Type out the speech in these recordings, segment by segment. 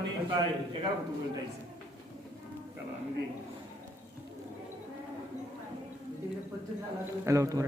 মানে প্রায় এগারো কত করে চাইছে কারণ আমি দিই হ্যালো তোমার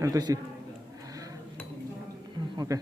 আমি তুই ওকে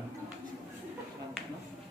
কালার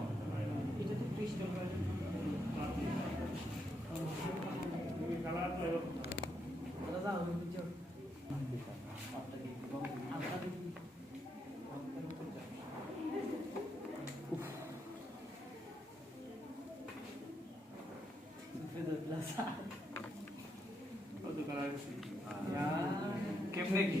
কেমনে কি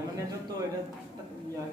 মানে যত এটা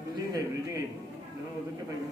ব্রিডিং আই ব্রিডিং আই যেন ওদেরকে পাইবে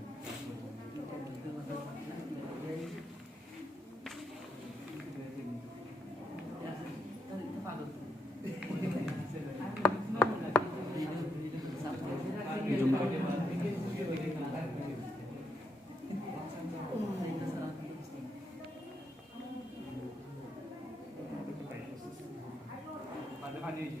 পানি পানি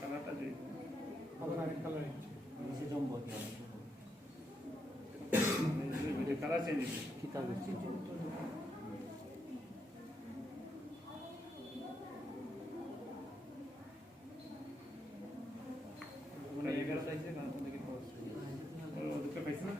কালারটা যে কালার চেঞ্জ মানে এগারো চাইছে না কোন দিকে খরচ ওদেরকে পাইছে না?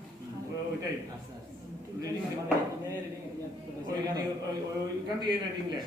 ও- ওইটাই রিডিং মানে ইনে রিডিং ওইখানে ওই- থেকে রিডিং লেখ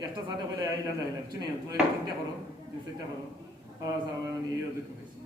একটা সাথে বলে আই জানা হইলাম চিনি তুমি তিনটা করো দুই চারটা করো মানে এই ওদেরকে পাইছে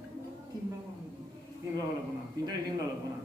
তিনবার লাগবো না তিনটা রিডিং লাগবো না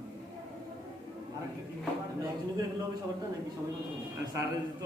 আর স্যারের তো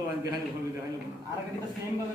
দেখাই না আর একটা সেম ভাবে?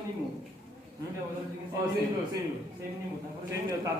এটা নিমু তারপরে সেম তাপ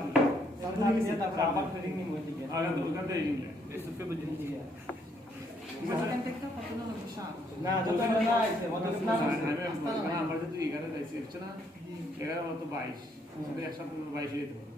তারপরে নিয়ে তারপরে আবার ট্রেডিং নিমু ঠিক আছে আর ওইখান থেকে রিডিং লেখ এসে কে বুঝিনি ঠিক আছে ঠিক আছে না যত না আইছে মত না আমি আমার যদি এগারো যাইছে হচ্ছে না এগারো মতো বাইশ। সেটা একসাথে বাইশে যেতে পারব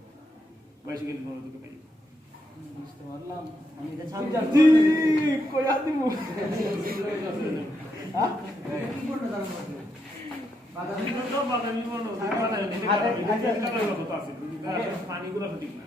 বাইশে গেলে তোমার দুটো পাই বুঝতে পারলাম। আমি এটা আমি যাচ্ছি কই আদি মু হ্যাঁ। পানিগুলো ঠিক না।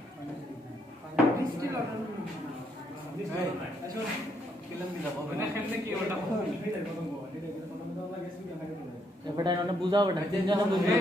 তিনজন বুঝবে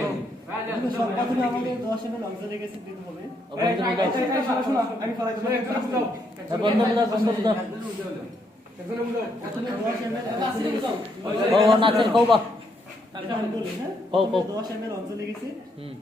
কিন্তু সব কথা আমাকে 10 ml অক্সিজেন গ্যাস দিতে হবে আমি ফরাই বন্ধ বুঝা বন্ধ বুঝা 10 ml ও ও নাচের কও বা বলি না কও কও 10 ml অক্সিজেন গ্যাস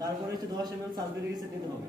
তারপরে হচ্ছে 10 ml সালফিউরিক অ্যাসিড দিতে হবে।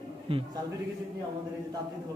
সালফিউরিক অ্যাসিড নিয়ে আমাদের এই যে তাপ দিতে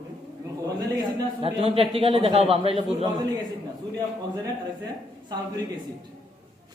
অক্সালিক অ্যাসিড না না তুমি প্র্যাকটিক্যালি দেখাও আমরা এগুলো বুঝলাম অক্সালিক অ্যাসিড না সোডিয়াম অক্সালেট আর আছে সালফিউরিক অ্যাসিড।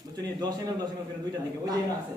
বুঝছ নি? 10 ml 10 ml করে দুইটা দিকে ওই যে আছে।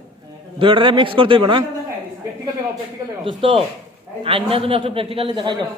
দুটোরে মিক্স করতে হইব না? প্র্যাকটিক্যাল দেখাও প্র্যাকটিক্যাল দেখাও। দোস্ত আইনা তুমি একটু প্র্যাকটিক্যালি দেখাই দাও।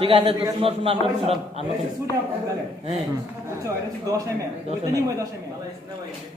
ঠিক আছে তো শুনো শুনো আমরা শুনলাম আমরা সোডিয়াম অক্সালেট হ্যাঁ। বুঝছ? এটা হচ্ছে 10 ml ওইটা নিয়ে 10 ml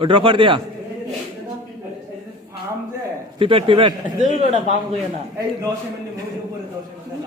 ওই ড্রপার দিয়া। ফার্ম যে পিপেট পিপেট দূর পাম কইও না এই 10 ml নিয়ে মুখের উপরে 10 ml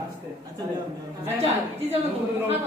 আসতে আচ্ছা দেখো আচ্ছা কি জানো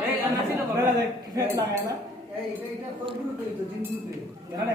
এই আমরা ছিল দেখ ফেট লাগায় না এই এটা কোন গ্রুপে তো তিন গ্রুপে এখানে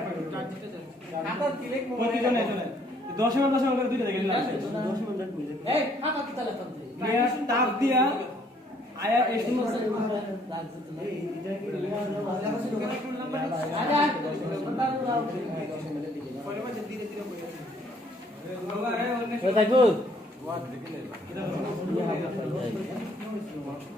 খাতা ক্লিক প্রতিজন এখানে 10 ml 10 ml করে দুইটা দিকে লাগছে 10 ml দেন বুঝে এই হাতা কি তালে তন্ত্রে নিয়ে তাপ দিয়া আয়া এই এই এটা কি ওই থাকব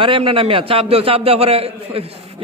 আরে এমনি নামিয়া, চাপ দেও, চাপ দেওয়া পরে,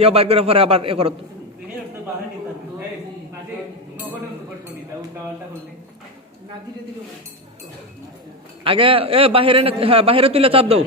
ইয়া বাইর করে পরে আবার এ করো। আগে, এ, বাহিরে হ্যাঁ বাহিরে তুলে চাপ দাও।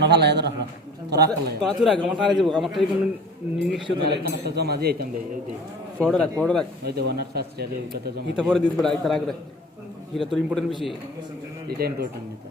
না ভালো এত রাখলাম তো রাখলে তোরা তুই রাখ আমার কারে যাব আমার টাই কোনো নিশ্চিত এখানে তো জমা দিয়ে আইতাম ভাই ফটো রাখ ফটো রাখ। ওই যে ওনার ফার্স্ট ইয়ারে ওটাতে জমা হিতা পরে দিস বড় তার আগে রাখ। হিটা তোর ইম্পর্টেন্ট বেশি। এটা ইম্পর্টেন্ট নিতে।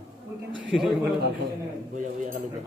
বইয়া বইয়া ভালো ঠিক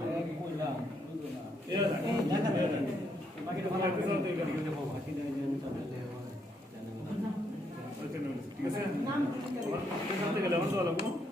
আছে।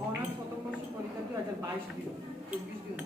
অনার্স প্রথম বর্ষ পরীক্ষা দুই হাজার বাইশ দিন চব্বিশ দিন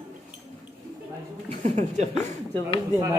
চব্বিশ দিয়ে না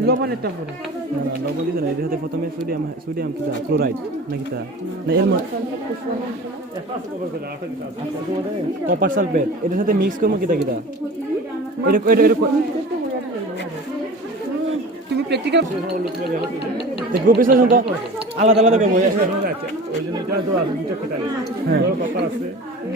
লবণেরটা পরে লবণ দিছে না এটার সাথে প্রথমে সোডিয়াম সোডিয়াম কিটা ক্লোরাইড না কিটা না এর দিতে কপার সালফেট এটার সাথে মিক্স করব কিটা কিটা এটা এটা এটা তুমি প্র্যাকটিক্যাল গ্রুপ বিশ্লেষণ তো আলাদা আলাদা করব আছে ওই জন্য এটা তো আছে। দুটো খেতে আছে ধরো কপার আছে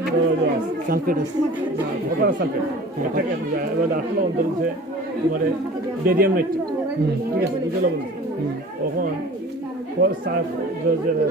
ধরো ধরো আছে সালফেট। আছে কপার সালফেট একটা এবার আসলে অন্তর হচ্ছে তোমার বেরিয়াম নাইট্রেট ঠিক আছে দুটো লবণ তখন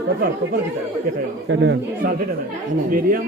কপার কপার কিটা কেটায়ন সালফেট নাই বেরিয়াম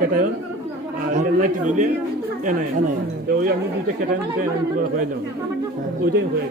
কেটায়ন আর নাইট্রেট হইলে ওই আমি দুইটা কেটায়ন দুটো এনায়ন তোমার হয়ে যাও ওইটাই হয়ে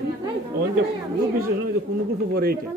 অন যে গ্রুপ বিশেষ যে কোন গ্রুপে পড়ে এইটা।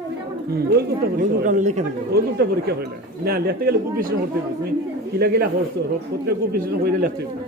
ওই গ্রুপটা পরীক্ষা ওই গ্রুপটা পরীক্ষা হয় না না লিখতে গেলে গ্রুপ বিশ্লেষণ করতে হবে। তুমি কিলা কিলা করছ প্রত্যেক গ্রুপ বিশ্লেষণ হয়ে লিখতে হবে।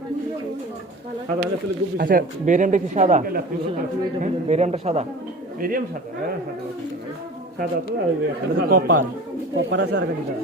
আচ্ছা বেরিয়ামটা কি সাদা? বেরিয়ামটা সাদা? মিডিয়াম সাদা হ্যাঁ সাদা। সাদা তো আর একটা ভালো কপার কপার আছে আর কিটা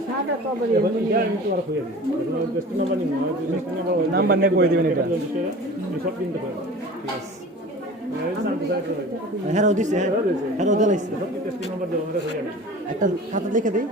এবার এটা আমি তোমার হয়ে দিই বেস্ট নাম্বার নিব বেস্ট নাম্বার নাম্বার নিয়ে কই দিবেন এটা? সব কিনতে পারবে ঠিক আছে এই শান্তি থাকে হ্যাঁ দিছে হ্যাঁ দিলাইছে সব টেস্ট নাম্বার দেবো আমরা হয়ে যাবে একটা খাতা লিখে দিই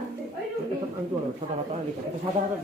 আমি তোমার সাদা হাতা লিখে সাদা হাতা